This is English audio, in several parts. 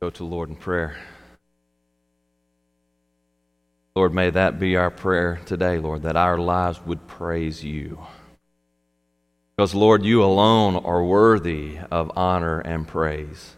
Go to Lord in prayer. Lord, may that be our prayer today, Lord, that our lives would praise you. Because, Lord, you alone are worthy of honor and praise.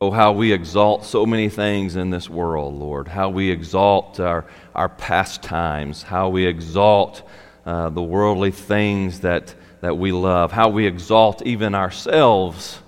Oh, how we exalt so many things in this world, Lord. How we exalt our, our pastimes, how we exalt uh, the worldly things that, that we love, how we exalt even ourselves.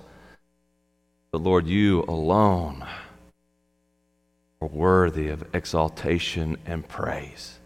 But, Lord, you alone are worthy of exaltation and praise.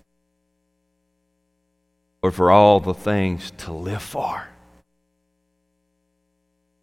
Lord, for all the things to live for,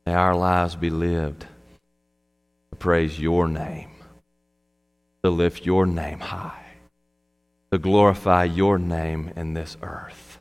may our lives be lived to praise your name, to lift your name high, to glorify your name in this earth,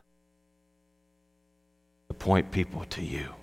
to point people to you.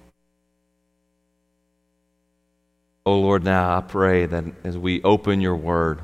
Oh Lord, now I pray that as we open your word,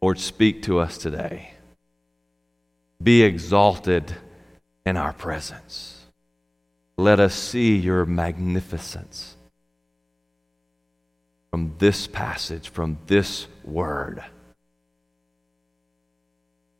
Lord, speak to us today. Be exalted in our presence. Let us see your magnificence from this passage, from this word.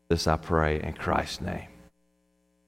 This I pray in Christ's name.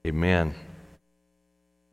Amen.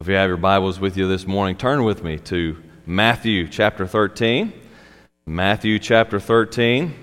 If you have your Bibles with you this morning, turn with me to Matthew chapter 13. Matthew chapter 13,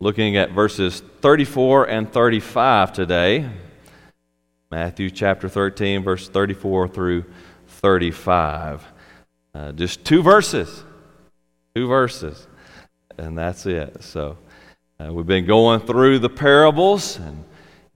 looking at verses 34 and 35 today. Matthew chapter 13, verse 34 through 35. Uh, just two verses. Two verses. And that's it. So uh, we've been going through the parables, and,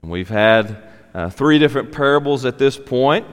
and we've had uh, three different parables at this point.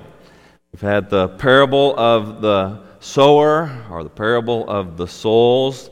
We've had the parable of the sower, or the parable of the soils.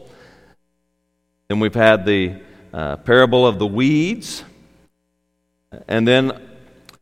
Then we've had the uh, parable of the weeds. And then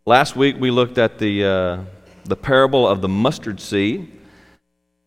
last week we looked at the, uh, the parable of the mustard seed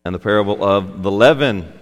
and the parable of the leaven.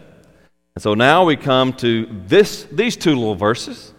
And so now we come to this, these two little verses,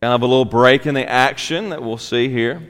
kind of a little break in the action that we'll see here,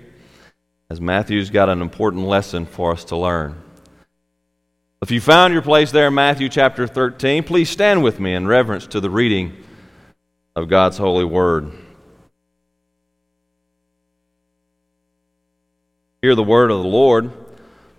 as Matthew's got an important lesson for us to learn. If you found your place there in Matthew chapter 13, please stand with me in reverence to the reading of God's holy word. Hear the word of the Lord.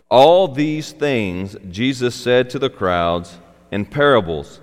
All these things Jesus said to the crowds in parables.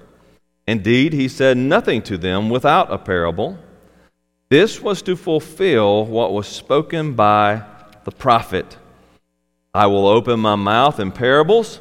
Indeed, he said nothing to them without a parable. This was to fulfill what was spoken by the prophet I will open my mouth in parables,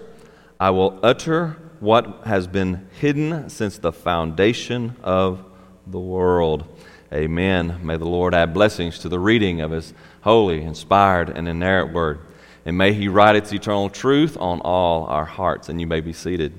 I will utter what has been hidden since the foundation of the world. Amen. May the Lord add blessings to the reading of his holy, inspired, and inerrant word. And may he write its eternal truth on all our hearts. And you may be seated.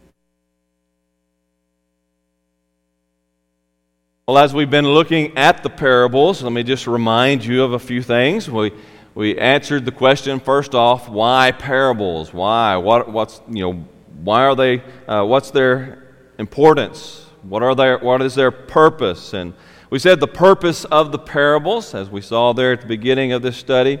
Well, as we've been looking at the parables, let me just remind you of a few things. We, we answered the question first off why parables? Why? What, what's, you know, why are they, uh, what's their importance? What, are their, what is their purpose? And we said the purpose of the parables, as we saw there at the beginning of this study,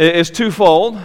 is twofold.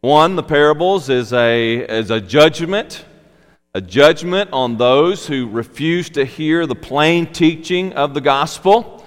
One, the parables is a, is a judgment a judgment on those who refuse to hear the plain teaching of the gospel.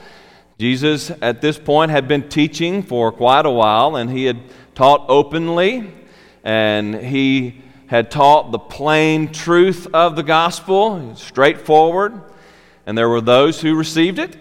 Jesus, at this point, had been teaching for quite a while, and he had taught openly, and he had taught the plain truth of the gospel, straightforward. And there were those who received it,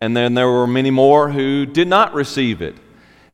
and then there were many more who did not receive it.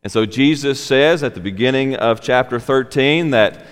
And so Jesus says at the beginning of chapter 13 that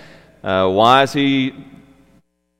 uh, why is he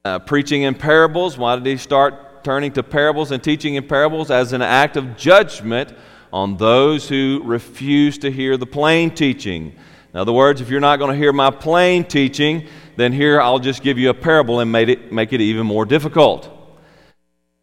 uh, preaching in parables. Why did he start turning to parables and teaching in parables? As an act of judgment on those who refuse to hear the plain teaching. In other words, if you're not going to hear my plain teaching, then here I'll just give you a parable and make it, make it even more difficult.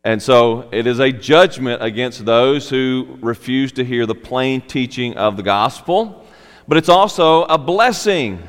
And so it is a judgment against those who refuse to hear the plain teaching of the gospel, but it's also a blessing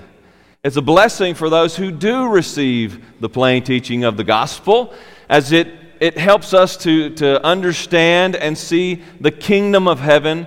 it's a blessing for those who do receive the plain teaching of the gospel, as it, it helps us to, to understand and see the kingdom of heaven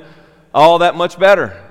all that much better.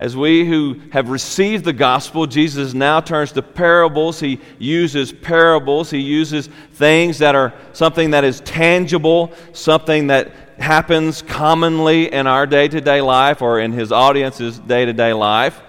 as we who have received the gospel, Jesus now turns to parables. He uses parables. He uses things that are something that is tangible, something that happens commonly in our day to day life or in his audience's day to day life.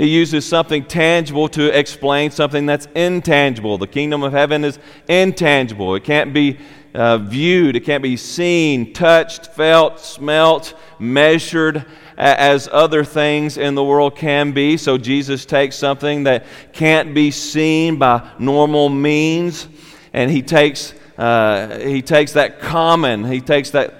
He uses something tangible to explain something that's intangible. The kingdom of heaven is intangible, it can't be uh, viewed, it can't be seen, touched, felt, smelt, measured as other things in the world can be. So Jesus takes something that can't be seen by normal means, and he takes, uh, he takes that common, he takes that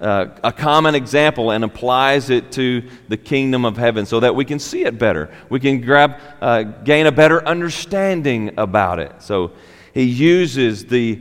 uh, a common example and applies it to the kingdom of heaven so that we can see it better. We can grab, uh, gain a better understanding about it. So he uses the,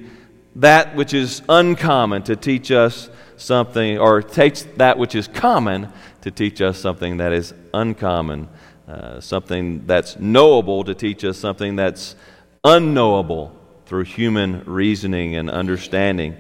that which is uncommon to teach us something, or takes that which is common to teach us something that is uncommon, uh, something that's knowable to teach us something that's unknowable through human reasoning and understanding.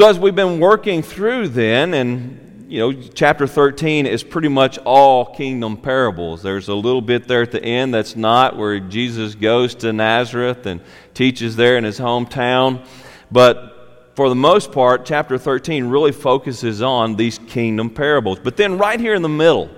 So, as we've been working through then, and you know, chapter 13 is pretty much all kingdom parables. There's a little bit there at the end that's not, where Jesus goes to Nazareth and teaches there in his hometown. But for the most part, chapter 13 really focuses on these kingdom parables. But then, right here in the middle,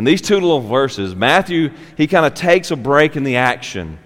in these two little verses, Matthew, he kind of takes a break in the action.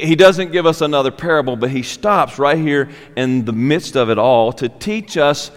He doesn't give us another parable, but he stops right here in the midst of it all to teach us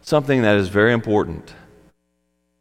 something that is very important.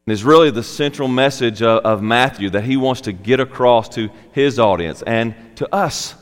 And is really the central message of, of Matthew that he wants to get across to his audience and to us.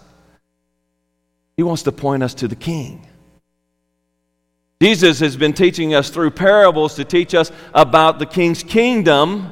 He wants to point us to the King. Jesus has been teaching us through parables to teach us about the King's kingdom.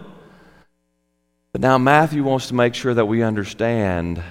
But now Matthew wants to make sure that we understand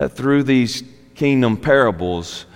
that through these kingdom parables,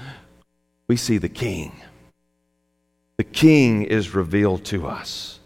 we see the King. The King is revealed to us.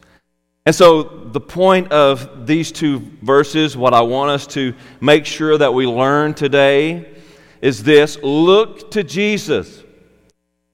And so, the point of these two verses, what I want us to make sure that we learn today, is this look to Jesus.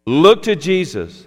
Look to Jesus.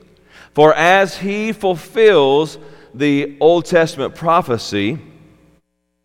For as he fulfills the Old Testament prophecy,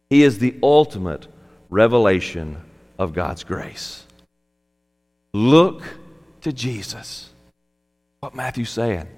he is the ultimate revelation of God's grace. Look to Jesus. What Matthew's saying.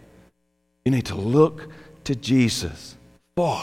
You need to look to Jesus. For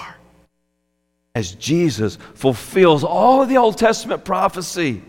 as Jesus fulfills all of the Old Testament prophecy,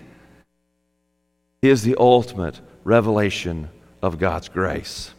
is the ultimate revelation of God's grace.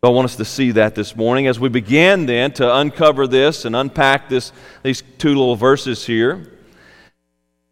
So I want us to see that this morning as we begin then to uncover this and unpack this, these two little verses here.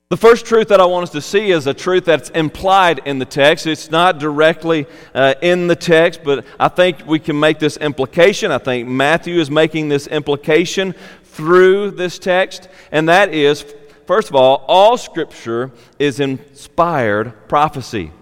The first truth that I want us to see is a truth that's implied in the text. It's not directly uh, in the text, but I think we can make this implication. I think Matthew is making this implication through this text, and that is First of all, all Scripture is inspired prophecy.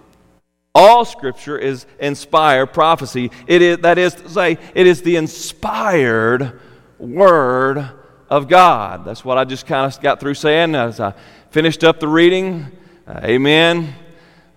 All Scripture is inspired prophecy. It is, that is to say, it is the inspired Word of God. That's what I just kind of got through saying as I finished up the reading. Uh, amen.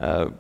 Uh,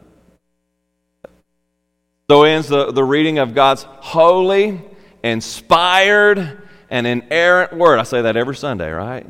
so ends the, the reading of God's holy, inspired, and inerrant Word. I say that every Sunday, right?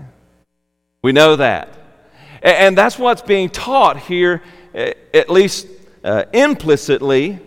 We know that. And that's what's being taught here, at least uh, implicitly,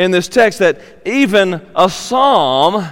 in this text that even a psalm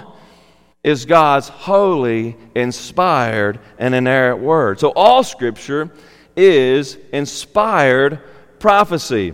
is God's holy, inspired, and inerrant word. So all scripture is inspired prophecy.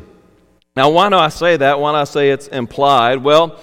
Now, why do I say that? Why do I say it's implied? Well,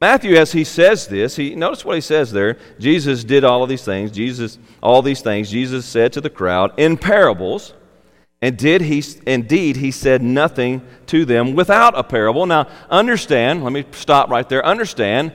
Matthew, as he says this, he notice what he says there. Jesus did all of these things. Jesus, all these things, Jesus said to the crowd in parables, and did he indeed he said nothing to them without a parable. Now, understand, let me stop right there. Understand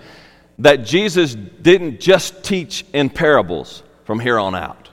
that Jesus didn't just teach in parables from here on out.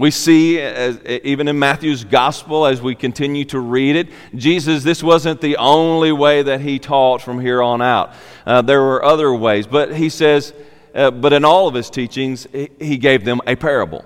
We see, as, even in Matthew's gospel, as we continue to read it, Jesus, this wasn't the only way that he taught from here on out. Uh, there were other ways. But he says, uh, but in all of his teachings, he, gave them a parable.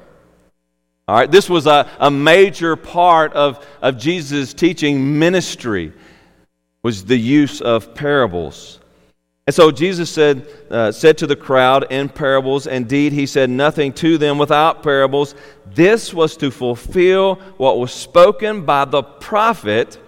All right, this was a, a major part of, of Jesus' teaching ministry, was the use of parables. And so Jesus said, uh, said to the crowd in parables, indeed, he said nothing to them without parables. This was to fulfill what was spoken by the prophet.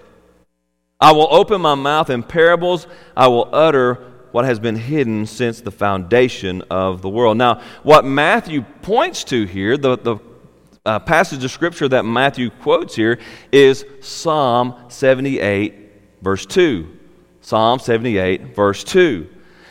I will open my mouth in parables, I will utter what has been hidden since the foundation of the world. Now, what Matthew points to here, the, the uh, passage of scripture that Matthew quotes here, is Psalm 78, verse 2. Psalm 78, verse 2.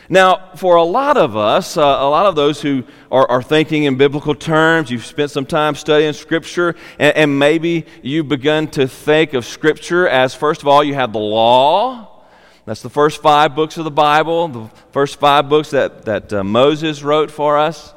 Now, for a lot of us, uh, a lot of those who are, are, thinking in biblical terms, you've spent some time studying Scripture, and, and, maybe you've begun to think of Scripture as, first of all, you have the law. That's the first five books of the Bible, the first five books that, that uh, Moses wrote for us.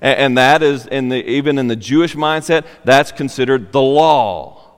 And, and that is, in the, even in the Jewish mindset, that's considered the law.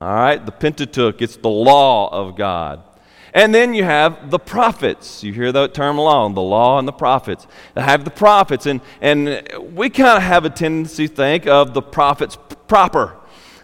All right? The Pentateuch, it's the law of God. And then you have the prophets. You hear that term long, the law and the prophets. I have the prophets, and, and we kind of have a tendency to think of the prophets proper.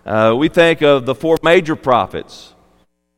Uh, we think of the four major prophets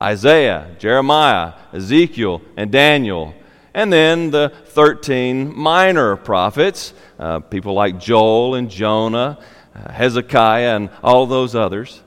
Isaiah, Jeremiah, Ezekiel, and Daniel. And then the 13 minor prophets, uh, people like Joel and Jonah, uh, Hezekiah, and all those others.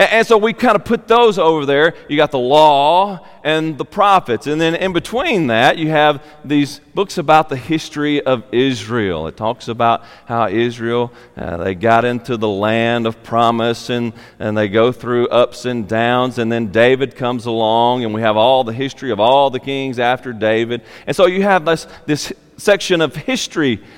And, so we kind of put those over there. You got the law and the prophets. And then in between that, you have these books about the history of Israel. It talks about how Israel, uh, they got into the land of promise and, and they go through ups and downs. And then David comes along, and we have all the history of all the kings after David. And so you have this, this section of history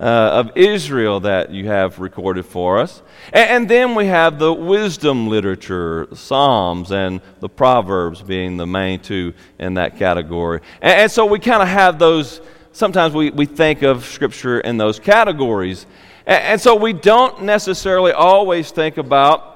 uh, of Israel that you have recorded for us. And, and, then we have the wisdom literature, Psalms and the Proverbs being the main two in that category. And, and so we kind of have those, sometimes we, we think of Scripture in those categories. And, and so we don't necessarily always think about,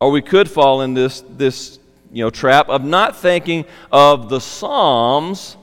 or we could fall in this, this you know, trap of not thinking of the Psalms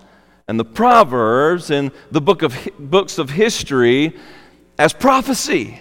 and the Proverbs and the book of, books of history as prophecy.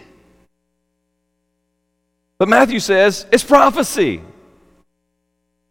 But Matthew says it's prophecy.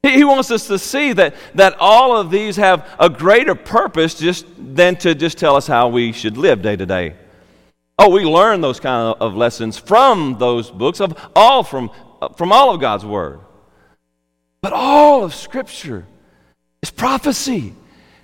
He wants us to see that, that all of these have a greater purpose just than to just tell us how we should live day to day. Oh, we learn those kind of lessons from those books, of all from, from all of God's Word. But all of Scripture is prophecy.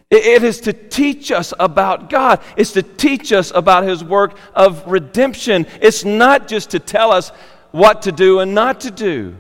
It is to teach us about God. It's to teach us about His work of redemption. It's not just to tell us what to do and not to do,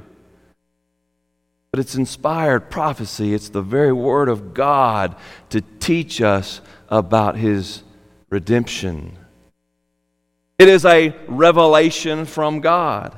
but it's inspired prophecy. It's the very Word of God to teach us about His redemption. It is a revelation from God.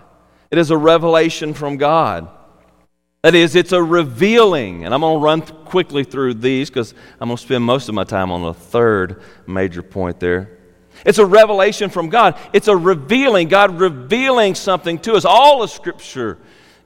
It is a revelation from God. That is, it's a revealing. And I'm going to run quickly through these because I'm going to spend most of my time on the third major point there. It's a revelation from God. It's a revealing, God revealing something to us. All of Scripture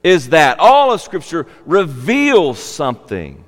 is that. All of Scripture reveals something.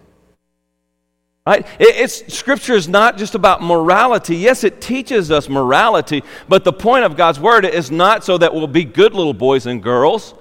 Right? It's, scripture is not just about morality. Yes, it teaches us morality, but the point of God's Word is not so that we'll be good little boys and girls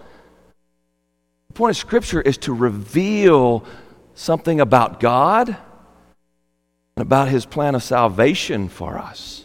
point of Scripture is to reveal something about God and about His plan of salvation for us.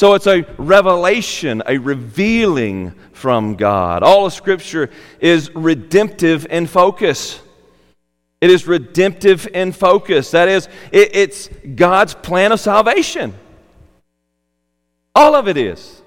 So it's a revelation, a revealing from God. All of Scripture is redemptive in focus. It is redemptive in focus. That is, it, it's God's plan of salvation. All of it is.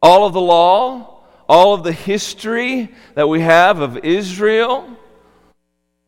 All of the law, all of the history that we have of Israel,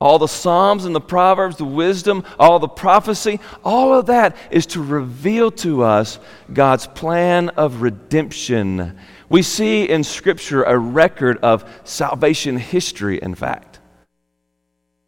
all the Psalms and the Proverbs, the wisdom, all the prophecy, all of that is to reveal to us God's plan of redemption. We see in Scripture a record of salvation history, in fact.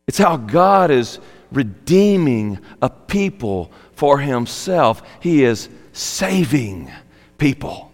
It's how God is redeeming a people for Himself, He is saving people.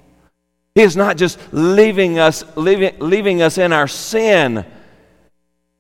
He is not just leaving us, leaving, leaving us in our sin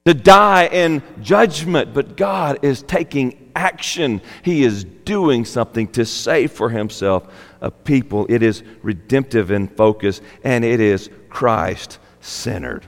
to die in judgment, but God is taking action. He is doing something to save for himself a people. It is redemptive in focus, and it is Christ centered.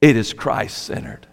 It is Christ centered.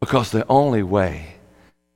Because the only way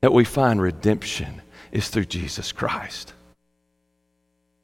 that we find redemption is through Jesus Christ.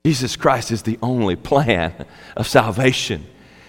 Jesus Christ is the only plan of salvation.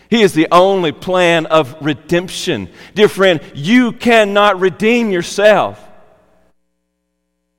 He is the only plan of redemption. Dear friend, you cannot redeem yourself.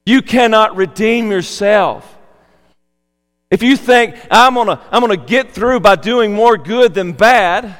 You cannot redeem yourself. If you think, I'm going to I'm going to get through by doing more good than bad,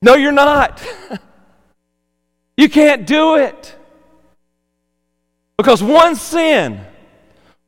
no, you're not. you can't do it. Because one sin,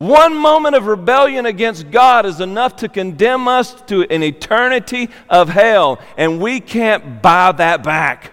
one moment of rebellion against God is enough to condemn us to an eternity of hell, and we can't buy that back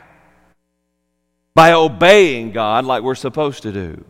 by obeying God like we're supposed to do.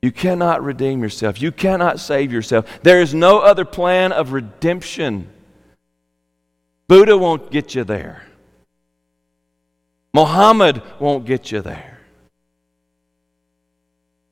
You cannot redeem yourself. You cannot save yourself. There is no other plan of redemption. Buddha won't get you there. Muhammad won't get you there.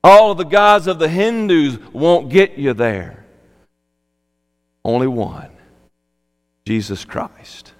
All of the gods of the Hindus won't get you there. Only one Jesus Christ.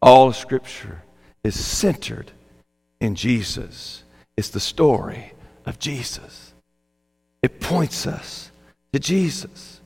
All Scripture is centered in Jesus. It's the story of Jesus. It points us to Jesus.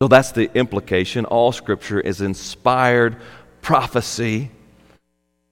So that's the implication. All Scripture is inspired prophecy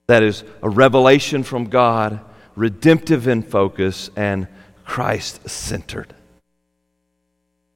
that is a revelation from God, redemptive in focus, and Christ centered.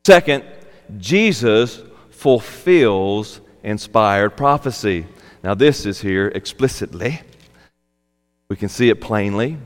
Second, Jesus fulfills inspired prophecy. Now, this is here explicitly. We can see it plainly.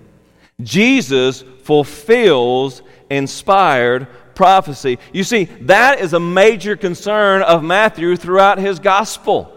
Jesus fulfills inspired prophecy. You see, that is a major concern of Matthew throughout his gospel.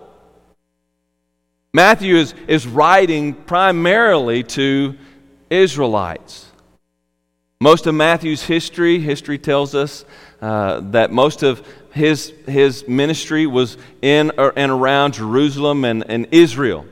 Matthew is, is writing primarily to Israelites. Most of Matthew's history, history tells us uh, that most of his, his ministry was in and around Jerusalem and, and Israel.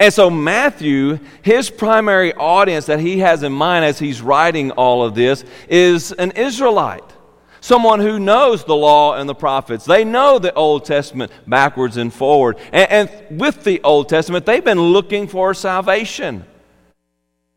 And so, Matthew, his primary audience that he has in mind as he's writing all of this is an Israelite. Someone who knows the law and the prophets. They know the Old Testament backwards and forward. And, and with the Old Testament, they've been looking for salvation.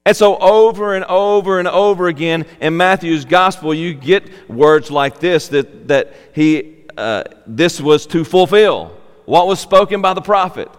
And so, over and over and over again in Matthew's gospel, you get words like this that, that he, uh, this was to fulfill what was spoken by the prophet.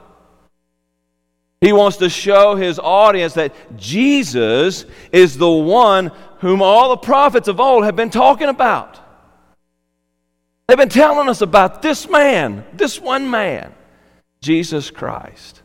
He wants to show his audience that Jesus is the one whom all the prophets of old have been talking about. They've been telling us about this man, this one man, Jesus Christ.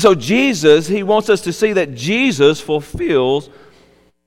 And so, Jesus, he wants us to see that Jesus fulfills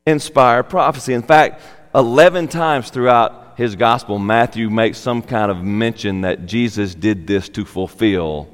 inspired prophecy. In fact, 11 times throughout his gospel, Matthew makes some kind of mention that Jesus did this to fulfill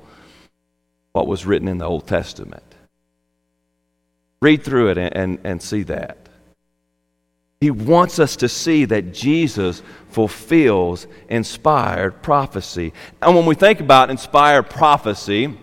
what was written in the Old Testament. Read through it and, and, and see that. He wants us to see that Jesus fulfills inspired prophecy. And when we think about inspired prophecy,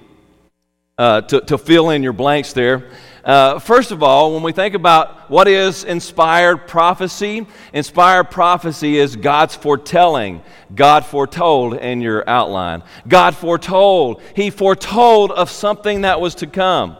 uh, to, to fill in your blanks there. Uh, first of all, when we think about what is inspired prophecy, inspired prophecy is God's foretelling. God foretold in your outline. God foretold. He foretold of something that was to come.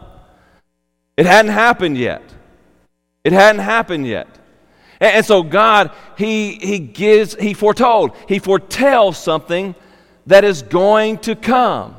It hadn't happened yet. It hadn't happened yet. And, and so God, He He gives, He foretold. He foretells something that is going to come.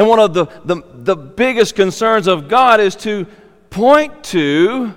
And one of the, the, the biggest concerns of God is to point to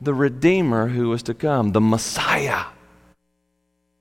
the Redeemer who is to come, the Messiah,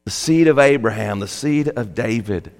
the seed of Abraham, the seed of David.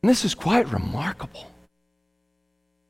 And this is quite remarkable.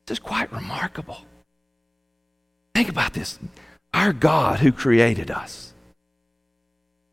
This is quite remarkable. Think about this. Our God who created us.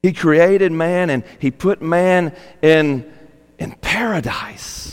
He created man and he put man in, in paradise.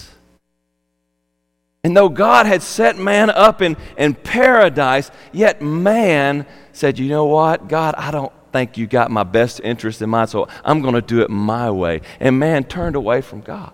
And though God had set man up in, in paradise, yet man said, You know what, God, I don't think you got my best interest in mind, so I'm going to do it my way. And man turned away from God.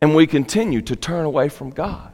And we continue to turn away from God.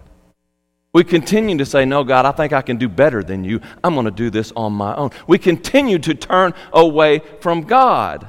We continue to say, No, God, I think I can do better than you. I'm going to do this on my own. We continue to turn away from God.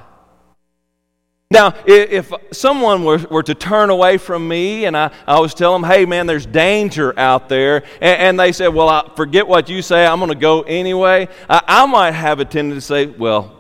Now, if someone were, were to turn away from me and I, I always tell them, hey, man, there's danger out there, and, and they said, well, I forget what you say, I'm going to go anyway, I, I, might have a tendency to say, well,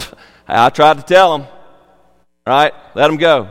I tried to tell them, right? Let them go.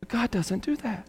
But God doesn't do that.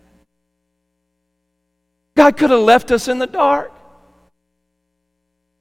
God could have left us in the dark.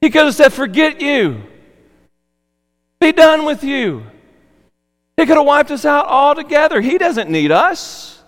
He could have said, forget you, be done with you. He could have wiped us out altogether. He doesn't need us.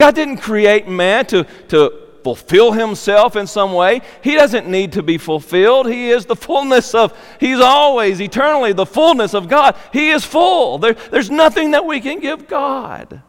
God didn't create man to, to fulfill himself in some way. He doesn't need to be fulfilled. He is the fullness of, He's always, eternally, the fullness of God. He is full. There, there's nothing that we can give God.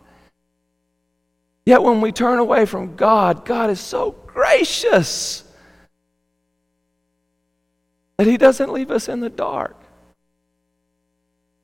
Yet when we turn away from God, God is so gracious that He doesn't leave us in the dark.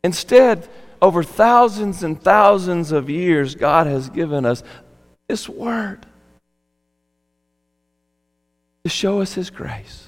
Instead, over thousands and thousands of years, God has given us this word to show us His grace.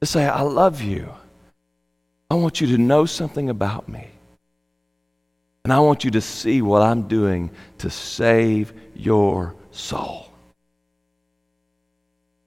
To say, I love you. I want you to know something about me. And I want you to see what I'm doing to save your soul.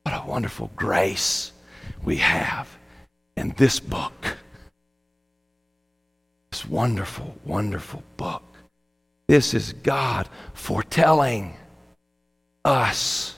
What a wonderful grace we have in this book. This wonderful, wonderful book. This is God foretelling us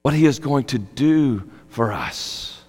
what He is going to do for us.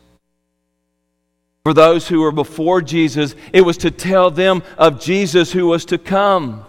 For those who were before Jesus, it was to tell them of Jesus who was to come.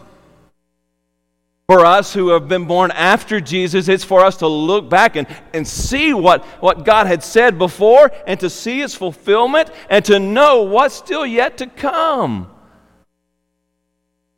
For us who have been born after Jesus, it's for us to look back and, and see what, what God had said before and to see its fulfillment and to know what's still yet to come.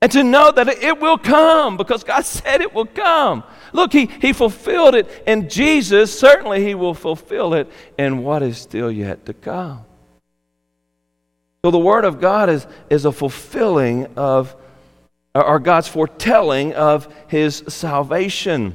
And to know that it will come because God said it will come. Look, He, he fulfilled it in Jesus. Certainly, He will fulfill it in what is still yet to come. So, the Word of God is, is a fulfilling of Uh, or God's foretelling of his salvation.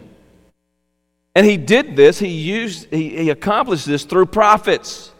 And he did this, he used he, he accomplished this through prophets.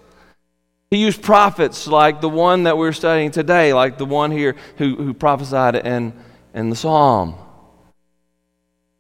He used prophets like the one that we're studying today, like the one here who, who prophesied in, in the psalm.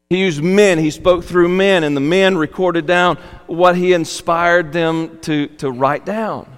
He used men, he spoke through men, and the men recorded down what he inspired them to, to write down.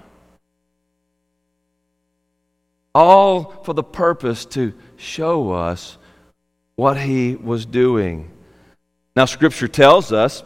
All for the purpose to show us what he was doing. Now, Scripture tells us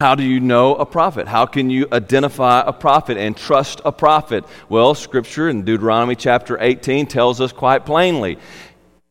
how do you know a prophet? How can you identify a prophet and trust a prophet? Well, Scripture in Deuteronomy chapter 18 tells us quite plainly.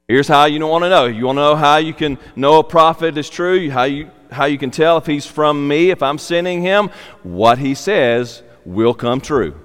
Here's how you want to know. You want to know how you can know a prophet is true, how you, how you can tell if he's from me, if I'm sending him. What he says will come true.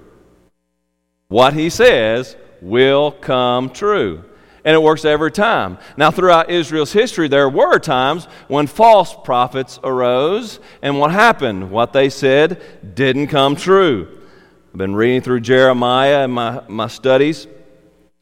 What he says will come true. And it works every time. Now, throughout Israel's history, there were times when false prophets arose, and what happened? What they said didn't come true. I've been reading through Jeremiah in my, my studies,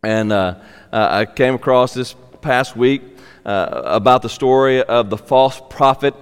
and uh, uh, I came across this past week uh, about the story of the false prophet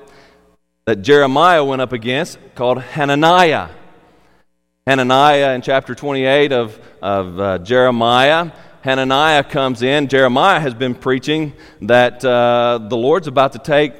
that Jeremiah went up against called Hananiah. Hananiah in chapter 28 of, of uh, Jeremiah. Hananiah comes in. Jeremiah has been preaching that uh, the Lord's about to take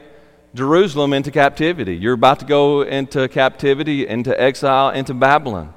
Jerusalem into captivity. You're about to go into captivity, into exile, into Babylon.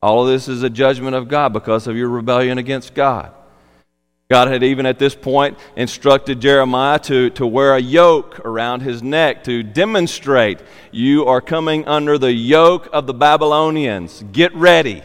All of this is a judgment of God because of your rebellion against God. God had even at this point instructed Jeremiah to, to wear a yoke around his neck to demonstrate you are coming under the yoke of the Babylonians. Get ready.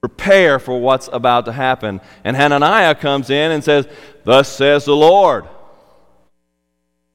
Prepare for what's about to happen. And Hananiah comes in and says, Thus says the Lord.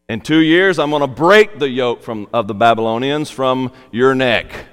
In two years, I'm going to break the yoke from, of the Babylonians from your neck.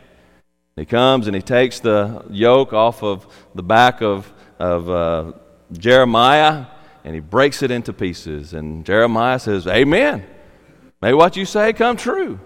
He comes and he takes the yoke off of the back of, of uh, Jeremiah and he breaks it into pieces. And Jeremiah says, Amen. May what you say come true.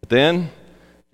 But then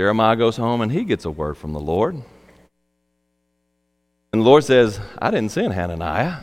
Jeremiah goes home and he gets a word from the Lord. And the Lord says, I didn't send Hananiah.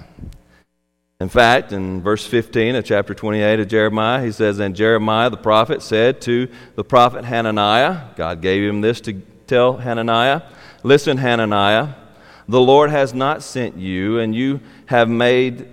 In fact, in verse 15 of chapter 28 of Jeremiah, he says, And Jeremiah the prophet said to the prophet Hananiah, God gave him this to tell Hananiah, Listen, Hananiah, the Lord has not sent you, and you have made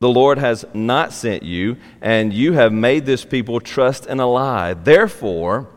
the Lord has not sent you, and you have made this people trust in a lie. Therefore,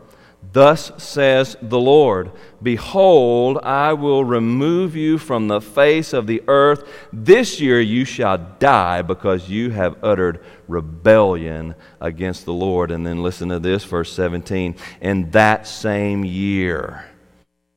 thus says the Lord Behold, I will remove you from the face of the earth. This year you shall die because you have uttered rebellion against the Lord. And then listen to this, verse 17. In that same year,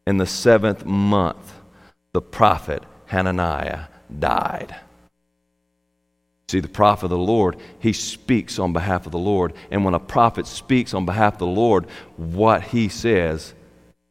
in the seventh month, the prophet Hananiah died. See, the prophet of the Lord, he speaks on behalf of the Lord. And when a prophet speaks on behalf of the Lord, what he says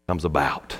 comes about.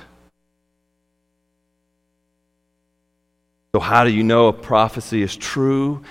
So, how do you know a prophecy is true?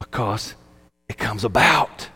Because it comes about,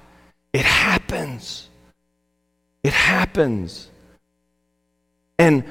it happens. It happens. And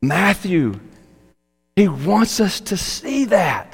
Matthew, he wants us to see that.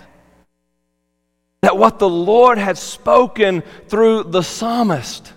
That what the Lord had spoken through the psalmist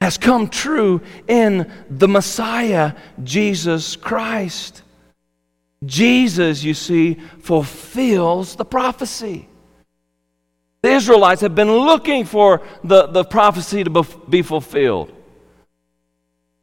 has come true in the Messiah, Jesus Christ. Jesus, you see, fulfills the prophecy. The Israelites have been looking for the, the prophecy to be fulfilled.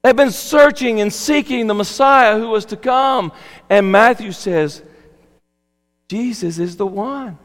They've been searching and seeking the Messiah who was to come. And Matthew says, Jesus is the one.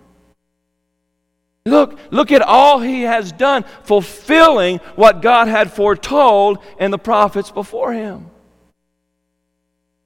Look, look at all he has done, fulfilling what God had foretold in the prophets before him.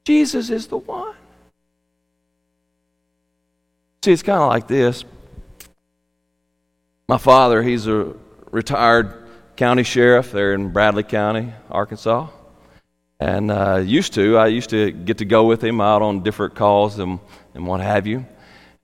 Jesus is the one. See, it's kind of like this. My father, he's a retired county sheriff there in Bradley County, Arkansas. And uh, used to, I used to get to go with him out on different calls and, and what have you.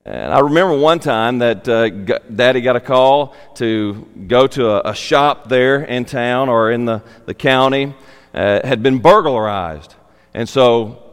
And I remember one time that uh, Daddy got a call to go to a, a, shop there in town or in the, the county, uh, had been burglarized. And so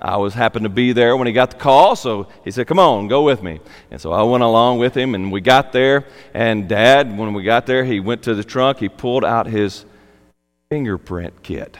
I was happened to be there when he got the call, so he said, "Come on, go with me." And so I went along with him, and we got there. And Dad, when we got there, he went to the trunk. He pulled out his fingerprint kit.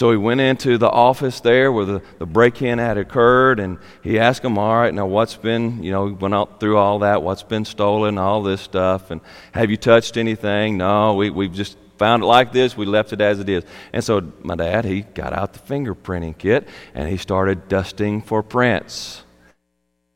So he went into the office there where the, the break in had occurred and he asked them, All right, now what's been, you know, went out through all that, what's been stolen, all this stuff, and have you touched anything? No, we, we've just found it like this, we left it as it is. And so my dad, he got out the fingerprinting kit and he started dusting for prints.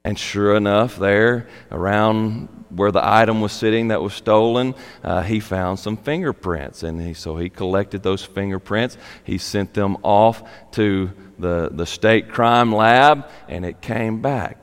And sure enough, there around where the item was sitting that was stolen, uh, he found some fingerprints. And he, so he collected those fingerprints. He sent them off to the, the state crime lab, and it came back.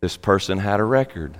This person had a record.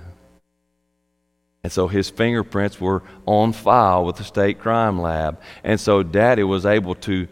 And so his fingerprints were on file with the state crime lab. And so daddy was able to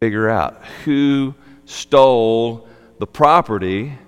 figure out who stole the property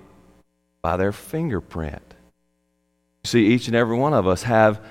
by their fingerprint. See, each and every one of us have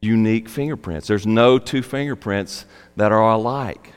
unique fingerprints. There's no two fingerprints that are alike.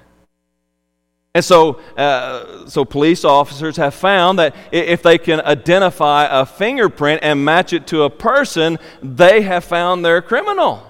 And so, uh, so police officers have found that if they can identify a fingerprint and match it to a person, they have found their criminal.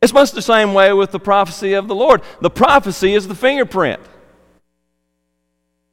It's much the same way with the prophecy of the Lord. The prophecy is the fingerprint.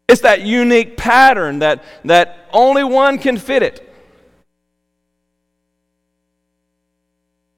It's that unique pattern that, that only one can fit it.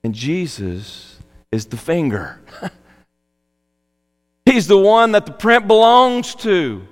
And Jesus is the finger. He's the one that the print belongs to.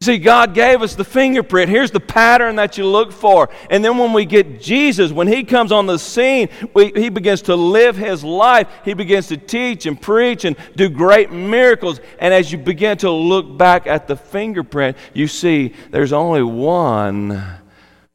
See, God gave us the fingerprint. Here's the pattern that you look for. And then when we get Jesus, when He comes on the scene, we, He begins to live His life. He begins to teach and preach and do great miracles. And as you begin to look back at the fingerprint, you see there's only one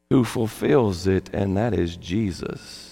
who fulfills it, and that is Jesus.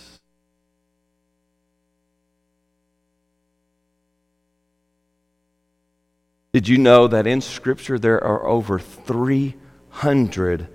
Did you know that in Scripture there are over 300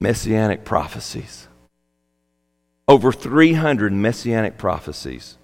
messianic prophecies? Over 300 messianic prophecies.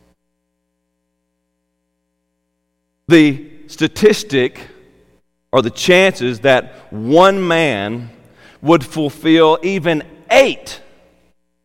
The statistic or the chances that one man would fulfill even eight,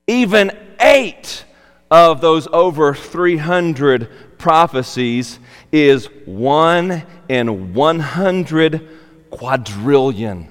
even eight of those over 300 prophecies is 1 in 100 quadrillion. You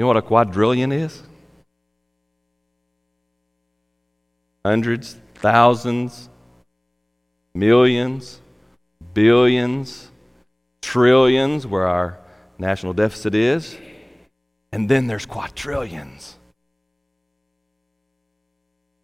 know what a quadrillion is? Hundreds, thousands, millions, billions, trillions, where our national deficit is. And then there's quadrillions.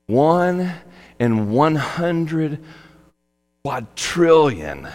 One in 100 quadrillion.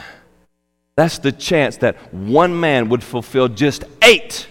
That's the chance that one man would fulfill just eight,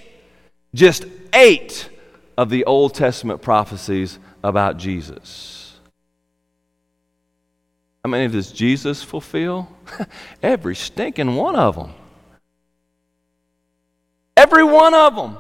just eight of the Old Testament prophecies about Jesus. How many does Jesus fulfill? Every stinking one of them. Every one of them.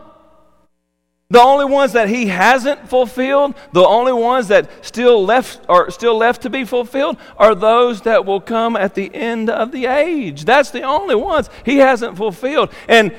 The only ones that he hasn't fulfilled, the only ones that still left are still left to be fulfilled are those that will come at the end of the age. That's the only ones he hasn't fulfilled. And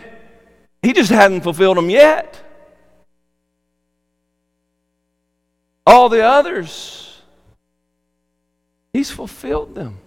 he just hasn't fulfilled them yet. All the others, he's fulfilled them.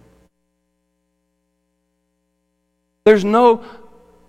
There's no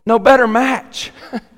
no better match.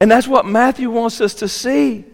And that's what Matthew wants us to see.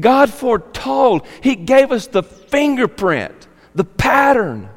God foretold, He gave us the fingerprint, the pattern.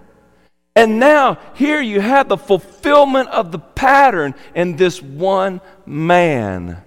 And now, here you have the fulfillment of the pattern in this one man.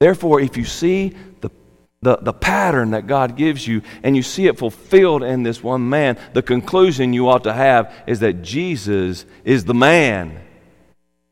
Therefore, if you see the, the, the pattern that God gives you and you see it fulfilled in this one man, the conclusion you ought to have is that Jesus is the man.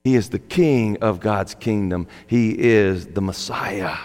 He is the king of God's kingdom. He is the Messiah.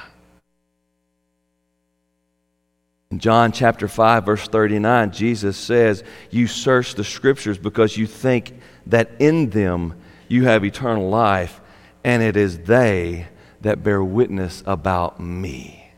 In John chapter 5, verse 39, Jesus says, You search the scriptures because you think that in them you have eternal life, and it is they that bear witness about me.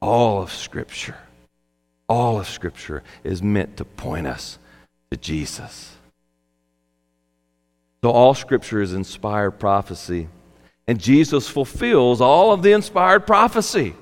All of Scripture, all of Scripture is meant to point us to Jesus. So all scripture is inspired prophecy. And Jesus fulfills all of the inspired prophecy.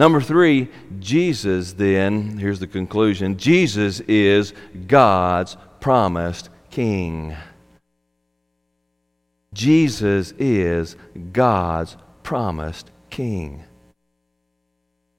Number three, Jesus then, here's the conclusion Jesus is God's promised king. Jesus is God's promised king.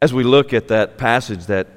As we look at that passage that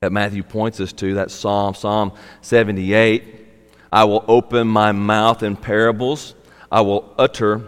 that Matthew points us to, that Psalm, Psalm 78. I will open my mouth in parables. I will utter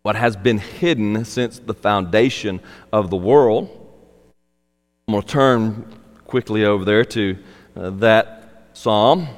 what has been hidden since the foundation of the world. I'm going to turn quickly over there to uh, that psalm.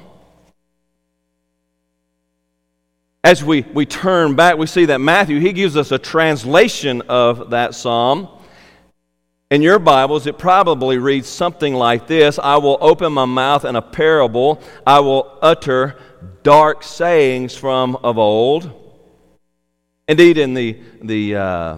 As we, we turn back, we see that Matthew, he gives us a translation of that psalm. In your Bibles, it probably reads something like this I will open my mouth in a parable, I will utter dark sayings from of old. Indeed, in the, the uh,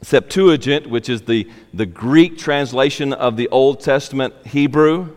Septuagint, which is the, the Greek translation of the Old Testament Hebrew,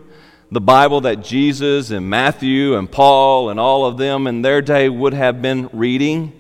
the Bible that Jesus and Matthew and Paul and all of them in their day would have been reading,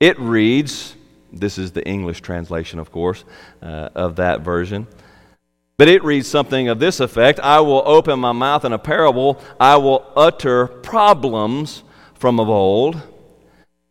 it reads this is the English translation, of course, uh, of that version. But it reads something of this effect I will open my mouth in a parable, I will utter problems from of old.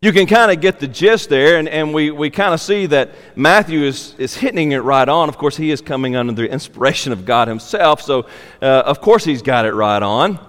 You can kind of get the gist there, and, and we, we kind of see that Matthew is, is hitting it right on. Of course, he is coming under the inspiration of God himself, so uh, of course he's got it right on.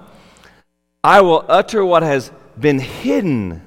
I will utter what has been hidden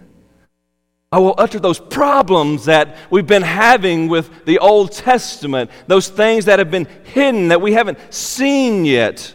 I will utter those problems that we've been having with the Old Testament, those things that have been hidden that we haven't seen yet.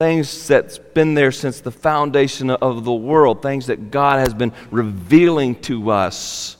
Things that's been there since the foundation of the world, things that God has been revealing to us.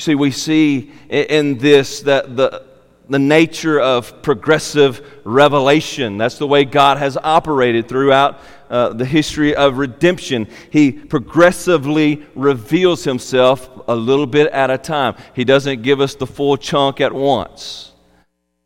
See, we see in this that the, the nature of progressive revelation. That's the way God has operated throughout uh, the history of redemption. He progressively reveals himself a little bit at a time. He doesn't give us the full chunk at once.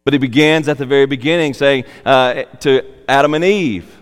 But he begins at the very beginning saying uh, to Adam and Eve,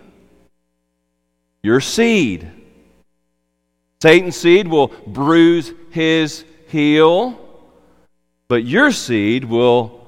Your seed. Satan's seed will bruise his heel but your seed will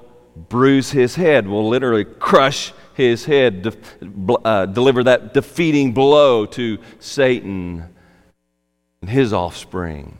bruise his head, will literally crush his head, de- uh, deliver that defeating blow to Satan and his offspring.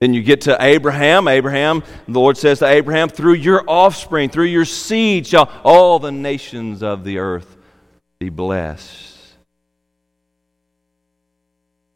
Then you get to Abraham. Abraham, the Lord says to Abraham, through your offspring, through your seed shall all the nations of the earth be blessed.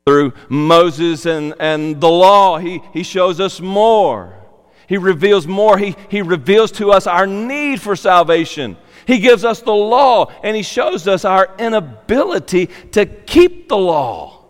Through Moses and, and the law, he, he shows us more. He reveals more. He, he reveals to us our need for salvation. He gives us the law, and He shows us our inability to keep the law.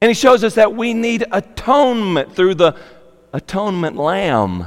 And He shows us that we need atonement through the atonement lamb.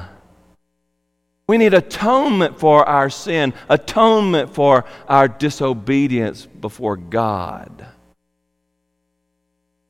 We need atonement for our sin, atonement for our disobedience before God.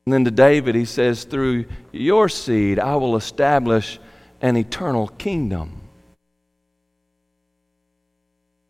And then to David, he says, Through your seed, I will establish an eternal kingdom.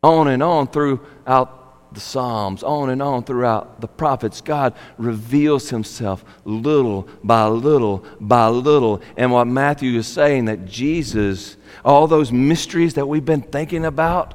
On and on throughout the Psalms, on and on throughout the prophets, God reveals himself little by little by little. And what Matthew is saying, that Jesus, all those mysteries that we've been thinking about,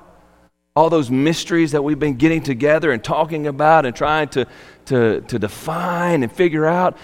all those mysteries that we've been getting together and talking about and trying to, to, to define and figure out,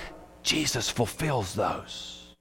Jesus fulfills those.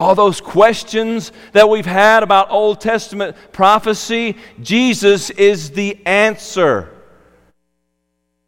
All those questions that we've had about Old Testament prophecy, Jesus is the answer.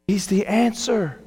He's the answer.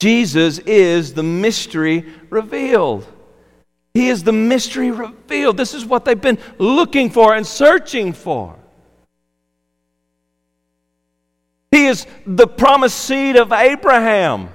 Jesus is the mystery revealed. He is the mystery revealed. This is what they've been looking for and searching for. He is the promised seed of Abraham,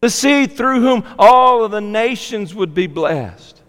the seed through whom all of the nations would be blessed.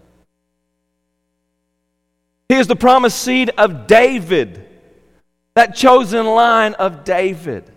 He is the promised seed of David, that chosen line of David.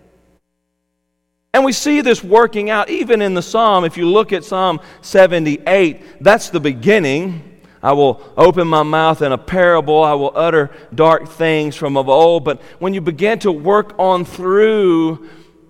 And we see this working out even in the psalm. If you look at Psalm 78, that's the beginning. I will open my mouth in a parable. I will utter dark things from of old. But when you begin to work on through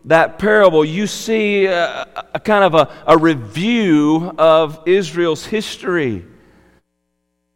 that parable, you see a, a kind of a, a review of Israel's history.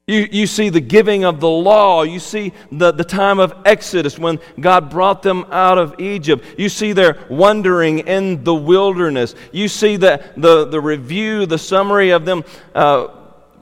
You, you see the giving of the law. You see the, the time of Exodus when God brought them out of Egypt. You see their wandering in the wilderness. You see the, the, the review, the summary of them. Uh,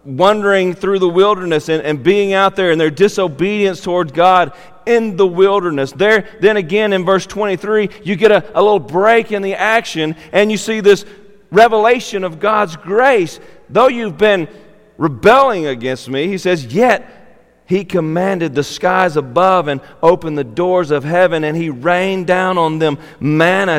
wandering through the wilderness and, and being out there and their disobedience towards God in the wilderness. There, then again in verse 23, you get a, a little break in the action and you see this revelation of God's grace. Though you've been rebelling against me, he says, yet he commanded the skies above and opened the doors of heaven, and he rained down on them manna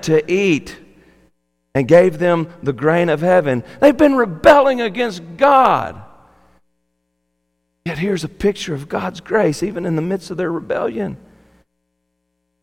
to eat and gave them the grain of heaven. They've been rebelling against God. Yet here's a picture of God's grace, even in the midst of their rebellion.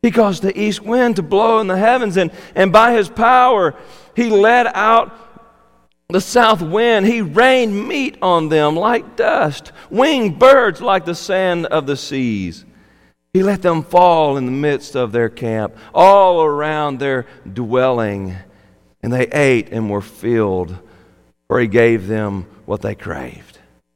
He caused the east wind to blow in the heavens, and, and by his power, he led out the south wind. He rained meat on them like dust, winged birds like the sand of the seas. He let them fall in the midst of their camp, all around their dwelling, and they ate and were filled, for he gave them what they craved.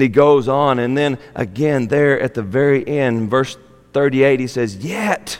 And he goes on, and then again, there at the very end, verse 38, he says, Yet,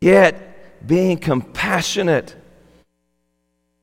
yet, being compassionate,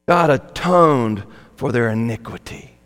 God atoned for their iniquity.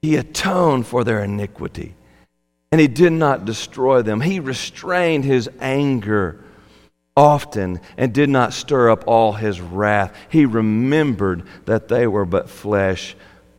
He atoned for their iniquity. And he did not destroy them. He restrained his anger often and did not stir up all his wrath. He remembered that they were but flesh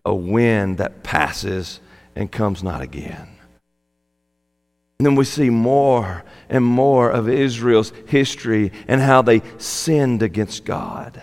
a wind that passes and comes not again. And then we see more and more of Israel's history and how they sinned against God.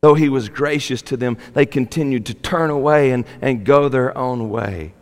Though he was gracious to them, they continued to turn away and, and go their own way.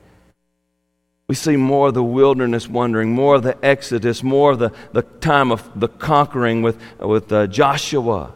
We see more of the wilderness wandering, more of the Exodus, more of the, the time of the conquering with, with uh, Joshua.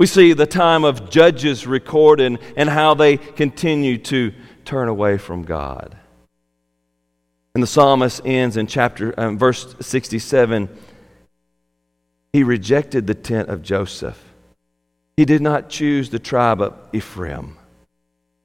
We see the time of judges recorded and how they continue to turn away from God. And the psalmist ends in chapter um, verse 67. He rejected the tent of Joseph He did not choose the tribe of Ephraim,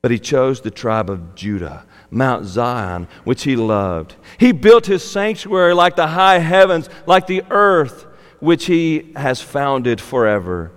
but he chose the tribe of Judah, Mount Zion, which he loved. He built his sanctuary like the high heavens, like the earth, which he has founded forever.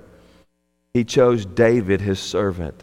He chose David, his servant,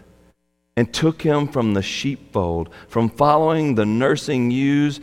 and took him from the sheepfold, from following the nursing ewes.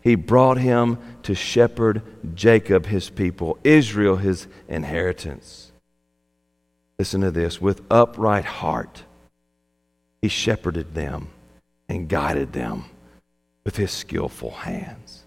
He brought him to shepherd Jacob, his people, Israel, his inheritance. Listen to this with upright heart, he shepherded them and guided them with his skillful hands.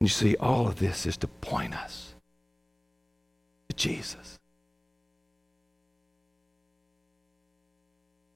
And you see, all of this is to point us to Jesus.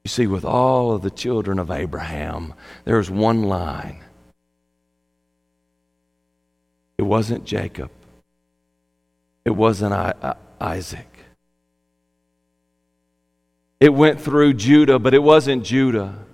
You see, with all of the children of Abraham, there's one line. It wasn't Jacob. It wasn't Isaac. It went through Judah, but it wasn't Judah.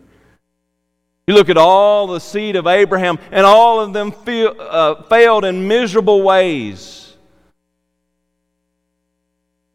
You look at all the seed of Abraham, and all of them feel, uh, failed in miserable ways.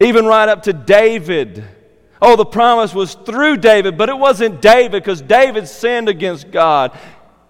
Even right up to David. Oh, the promise was through David, but it wasn't David because David sinned against God.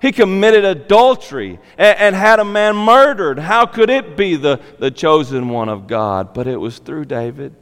He committed adultery and, and, had a man murdered. How could it be the, the chosen one of God? But it was through David.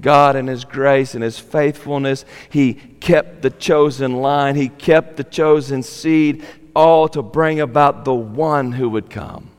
God, in His grace and His faithfulness, He kept the chosen line, He kept the chosen seed, all to bring about the one who would come.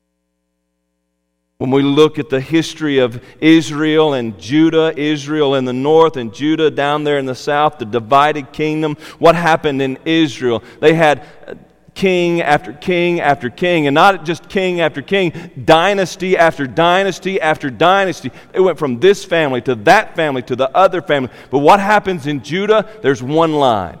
When we look at the history of Israel and Judah, Israel in the north and Judah down there in the south, the divided kingdom, what happened in Israel? They had uh, king after king after king, and not just king after king, dynasty after dynasty after dynasty. It went from this family to that family to the other family. But what happens in Judah? There's one line.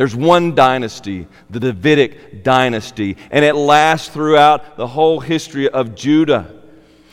There's one dynasty, the Davidic dynasty, and it lasts throughout the whole history of Judah.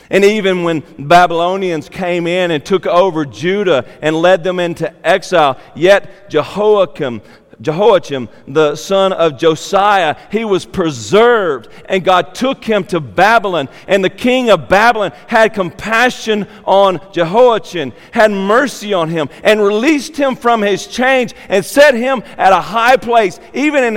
And even when Babylonians came in and took over Judah and led them into exile, yet Jehoiakim, Jehoiachin, the son of Josiah, he was preserved, and God took him to Babylon. And the king of Babylon had compassion on Jehoiachin, had mercy on him, and released him from his chains and set him at a high place, even in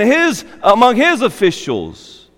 his among his officials.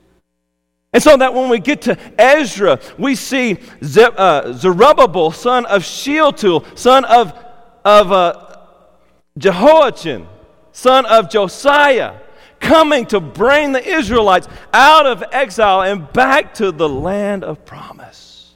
And so that when we get to Ezra, we see uh, Zerubbabel, son of Shealtiel, son of, of uh, Jehoiachin son of Josiah, coming to bring the Israelites out of exile and back to the land of promise.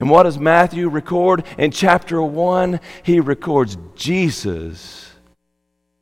And what does Matthew record in chapter 1? He records Jesus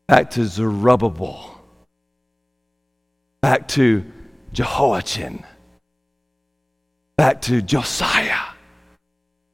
back to Zerubbabel, back to Jehoiachin, back to Josiah,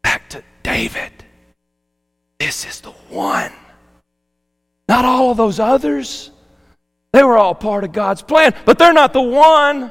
back to David. This is the one. Not all of those others. They were all part of God's plan, but they're not the one.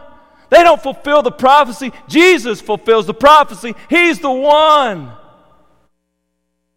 They don't fulfill the prophecy. Jesus fulfills the prophecy. He's the one.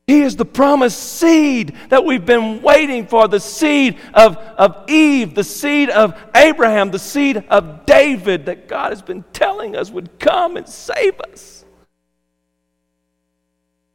He is the promised seed that we've been waiting for the seed of, of Eve, the seed of Abraham, the seed of David that God has been telling us would come and save us.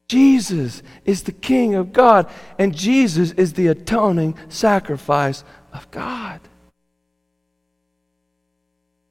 Jesus is the King of God, and Jesus is the atoning sacrifice of God.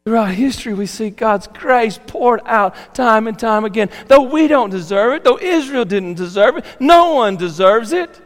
Throughout history, we see God's grace poured out time and time again. Though we don't deserve it, though Israel didn't deserve it, no one deserves it.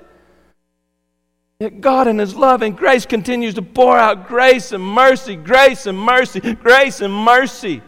Yet God, in His love and grace, continues to pour out grace and mercy, grace and mercy, grace and mercy.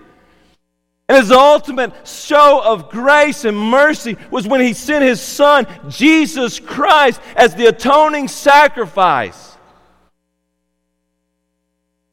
And his ultimate show of grace and mercy was when he sent his son, Jesus Christ, as the atoning sacrifice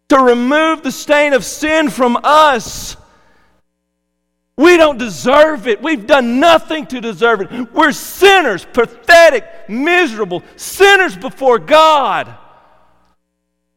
to remove the stain of sin from us. We don't deserve it. We've done nothing to deserve it. We're sinners, pathetic, miserable, sinners before God.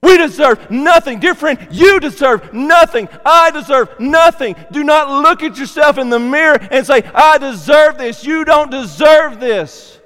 We deserve nothing. Dear friend, you deserve nothing. I deserve nothing. Do not look at yourself in the mirror and say, I deserve this. You don't deserve this.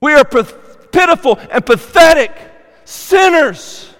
We are pitiful and pathetic sinners.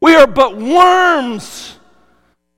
We are but worms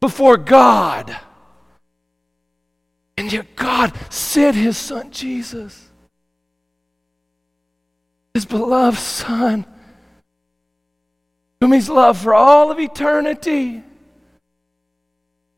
before God. And yet God sent his son Jesus, his beloved son, whom he's loved for all of eternity,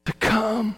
to come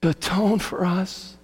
to atone for us,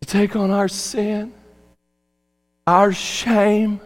to take on our sin, our shame,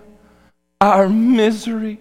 our misery,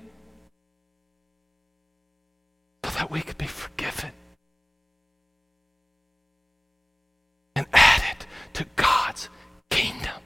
so that we could be forgiven and added to God's kingdom.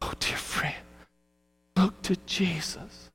Oh, dear friend, look to Jesus.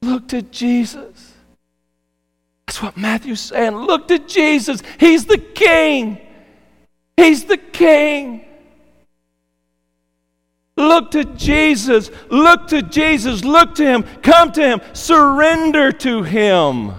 Look to Jesus. That's what Matthew's saying. Look to Jesus. He's the king. He's the king. Look to Jesus. Look to Jesus. Look to him. Come to him. Surrender to him.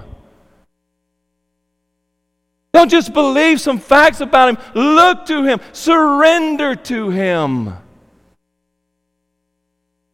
Don't just believe some facts about him. Look to him. Surrender to him.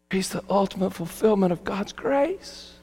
He's the ultimate fulfillment of God's grace.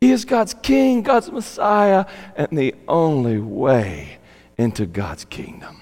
He is God's King, God's Messiah, and the only way into God's kingdom.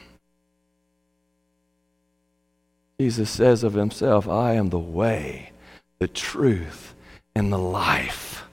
Jesus says of himself, I am the way, the truth, and the life.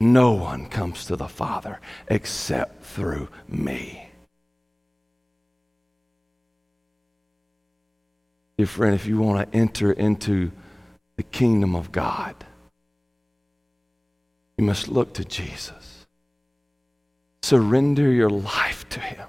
No one comes to the Father except through me. Dear friend, if you want to enter into the kingdom of God, you must look to Jesus. Surrender your life to Him.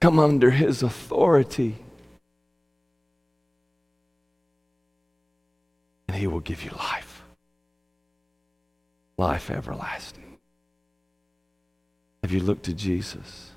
Come under His authority. And He will give you life. Life everlasting. Have you looked to Jesus?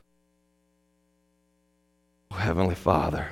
Oh, Heavenly Father.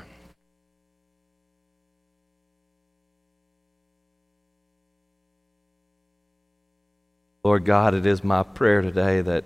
Lord God, it is my prayer today that,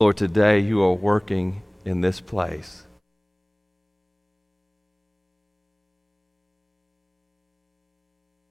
Lord, today you are working in this place.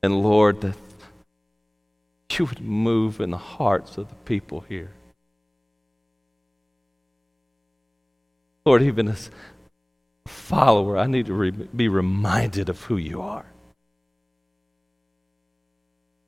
And Lord, that you would move in the hearts of the people here. Lord, even as a follower, I need to re- be reminded of who you are.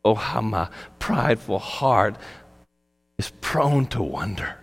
Oh, how my prideful heart is prone to wonder.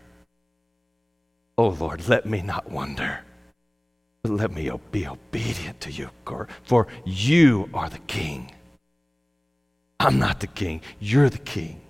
Oh, Lord, let me not wonder, but let me be obedient to you, for you are the king. I'm not the king, you're the king.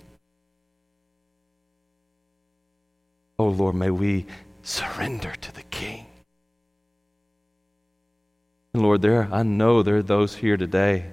Oh, Lord, may we surrender to the king. And Lord, there I know there are those here today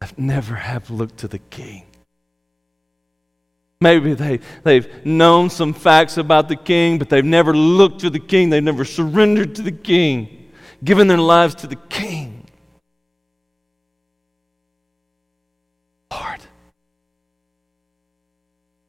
that never have looked to the king. Maybe they, they've known some facts about the king, but they've never looked to the king. They've never surrendered to the king, given their lives to the king.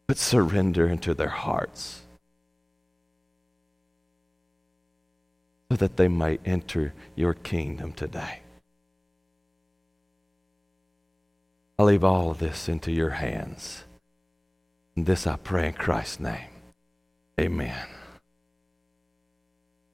Put surrender into their hearts so that they might enter your kingdom today. I leave all of this into your hands. And this I pray in Christ's name. Amen.